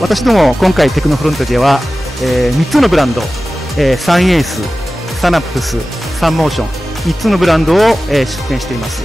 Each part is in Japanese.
私ども今回 TECHNO-FRONTIER では、えー、3つのブランド、えー、 San Ace、SANUPS、SANMOTION 3つのブランドを、えー、出展しています。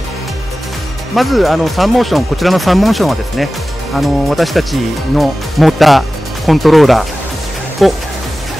まずあの SANMOTION こちらの SANMOTION はですねあの私たちのモーターコントローラーを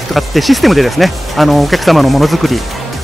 使ってシステムでですねあのお客様のものづくり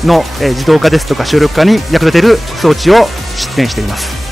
の、えー、自動化ですとか省力化に役立てる装置を出展しています。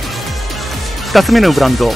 2つ目のブランド、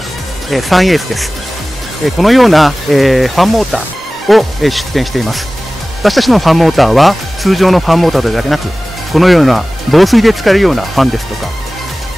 えー、サンエースです、え、このような、え、ファンモーターを、え、出展しています。私たちのファンモーターは通常のファンモーターだけでなくこのような防水で使えるようなファンですとか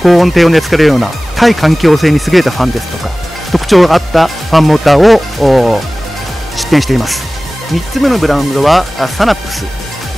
高温低温で使えるような対環境性に優れたファンですとか特徴があったファンモーターを出展しています。3つ目のブランドはサナップス、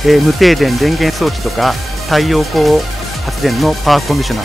えー、無停電電源装置とか太陽光発電のパワーコンディショナー。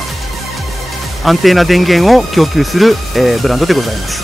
安定な電源を供給する、えー、ブランドでございます、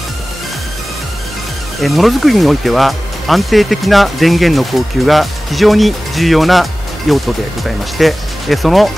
え、ものづくりにおいては安定的な電源の供給が非常に重要な用途でございまして、その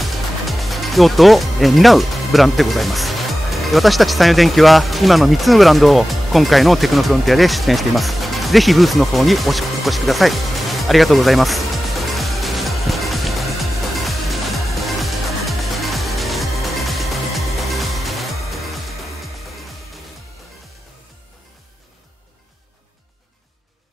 用途を担うブランドでございます。私たち三洋電機は今の3つのブランドを今回のテクノフロンティアで出展しています。ぜひブースの方にお越しください。ありがとうございます。